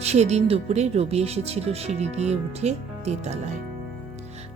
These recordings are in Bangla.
সেদিন দুপুরে রবি এসেছিল সিঁড়ি দিয়ে উঠে তেতালায়।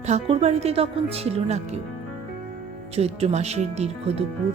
ঠাকুর বাড়িতে তখন ছিল না কেউ। চৈত্র মাসের দীর্ঘ দুপুর।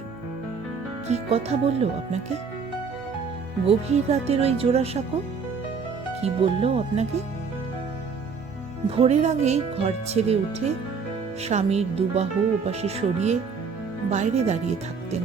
কি কথা বলল আপনাকে? গভীর রাতের ওই জোড়াসাঁকো? কি বলল আপনাকে? ভোরের আগেই ঘর ছেড়ে উঠে স্বামীর দুবাহু ওপাশে সরিয়ে বাইরে দাঁড়িয়ে থাকতেন।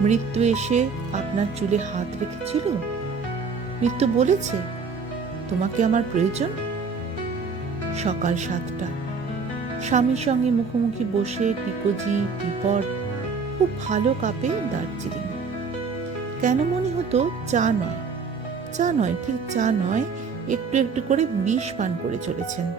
মৃত্যু এসে আপনার চুলে হাত রেখেছিল? মৃত্যু বলেছে। তোমাকে আমার প্রয়োজন? সকাল সাতটা। স্বামীর সঙ্গে মুখোমুখি বসে টিকোজি টিপট খুব ভালো কাপে দার্জিলিং। কেন মনে হতো চা নয়? চা নয়, ঠিক চা নয়, একটু একটু করে বিষ পান করে চলেছেন।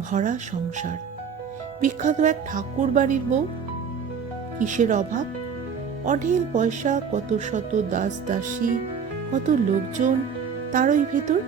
ভরা সংসার। বিখ্যাত এক ঠাকুর বাড়ির বউ। কিসের অভাব? অঢেল পয়সা, কত শত দাস দাসী কত লোকজন তারই ভেতর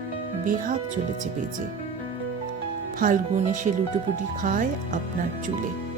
বেহাগ চলেছে বেজে। ফাল্গুন এসে লুটোপুটি খায় আপনার চুলে।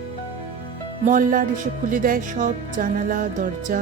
মল্লার এসে খুলে দেয় সব জানালা, দরজা।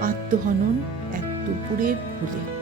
আত্মহনন এক দুপুরের ভুলে।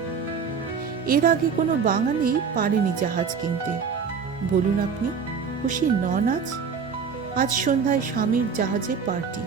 এর আগে কোনো বাঙালি পারেনি জাহাজ কিনতে। বলুন আপনি, খুশি নন আজ? আজ সন্ধ্যায় স্বামীর জাহাজে পার্টি।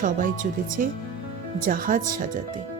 সবাই চলেছে জাহাজ সাজাতে।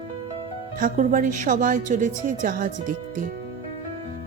ঠাকুরবাড়ির সবাই চলেছে জাহাজ দেখতে।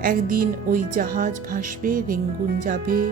একদিন ওই জাহাজ ভাসবে, রেঙ্গুন যাবে,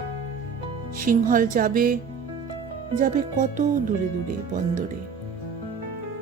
সিংহল যাবে যাবে কত দূরে দূরে, বন্দরে।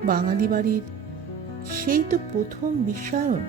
বাঙালি বাড়ির সেই তো প্রথম বিশ্বায়ন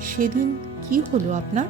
সেদিন কি হলো আপনার?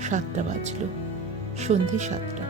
সাতটা বাজলো, সন্ধে সাতটা।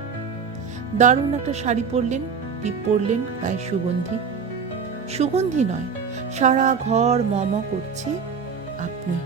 দারুণ একটা শাড়ি পরলেন টিপ পরলেন গায়ে সুগন্ধি। সুগন্ধি নয় সারা ঘর মম করছে আপনি।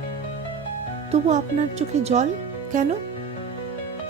তবু আপনার চোখে জল কেন?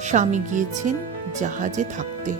স্বামী গিয়েছেন জাহাজে থাকতে।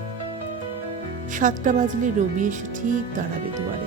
সাতটা বাজলে রবি এসে ঠিক দাঁড়াবে দুয়ারে।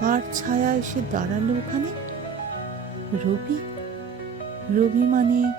কার ছায়া এসে দাঁড়াল ওখানে? রবি? রবি মানে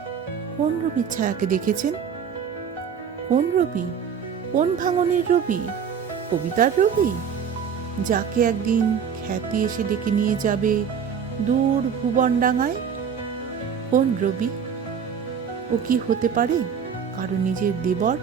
কোন রবির ছায়াকে দেখেছেন? কোন রবি? কোন ভাঙনের রবি? কবিতার রবি? যাকে একদিন খ্যাতি এসে ডেকে নিয়ে যাবে দূর ভুবনডাঙায় কোন রবি? ও কি হতে পারে কারও নিজের দেবর?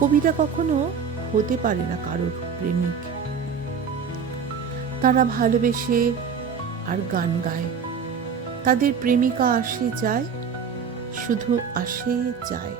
কবিতা কখনো হতে পারে না কারোর প্রেমিক। তারা ভালোবেসে আর গান গায়। তাদের প্রেমিকা আসে যায়, শুধু আসে যায়।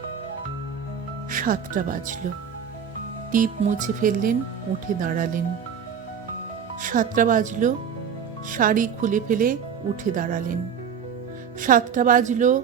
সাতটা বাজলো। টিপ মুছে ফেললেন, উঠে দাঁড়ালেন। সাতটা বাজল, শাড়ি খুলে ফেলে উঠে দাঁড়ালেন। সাতটা বাজল,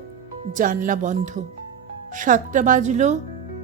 জানলা বন্ধ। সাতটা বাজল,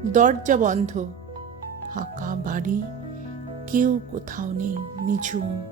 দরজা বন্ধ। ফাঁকা বাড়ি, কেউ কোথাও নেই, নিঝুম।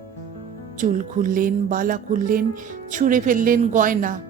চুল খুললেন, বালা খুললেন, ছুঁড়ে ফেললেন গয়না।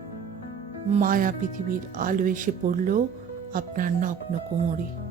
মায়া পৃথিবীর আলো এসে পড়ল আপনার নগ্ন কোমরে।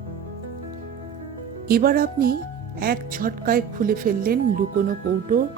এবার আপনি এক ঝটকায় খুলে ফেললেন লুকোনো কৌটো,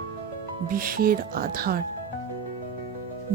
বিষের আধার।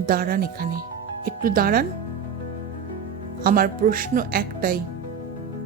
দাঁড়ান এখানে, একটু দাঁড়ান। আমার প্রশ্ন একটাই,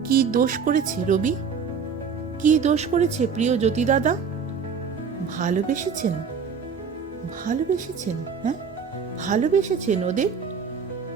কি দোষ করেছে রবি? কি দোষ করেছে প্রিয় জ্যোতি দাদা ভালোবেসেছেন? ভালোবেসেছেন হ্যাঁ? ভালোবেসেছেন ওদের?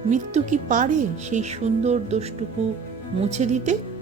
মৃত্যু কি পারে সেই সুন্দর দোষটুকু মুছে দিতে?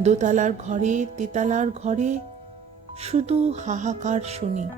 দোতলার ঘরে, তেতালার ঘরে শুধু হাহাকার শুনি।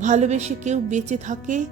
ভালোবেসে কেউ বেঁচে থাকে,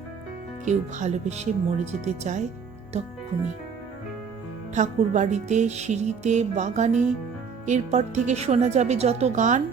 কেউ ভালোবেসে মরে যেতে চায় তক্ষুনি। ঠাকুর বাড়িতে সিঁড়িতে, বাগানে, এরপর থেকে শোনা যাবে যত গান,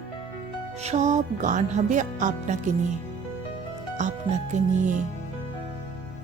সব গান হবে আপনাকে নিয়ে। আপনাকে নিয়ে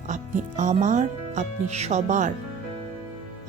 আপনি আমার, আপনি সবার,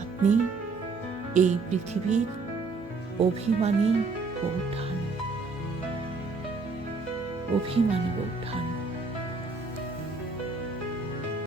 আপনি এই পৃথিবীর অভিমানী বৌঠান অভিমানী বৌঠান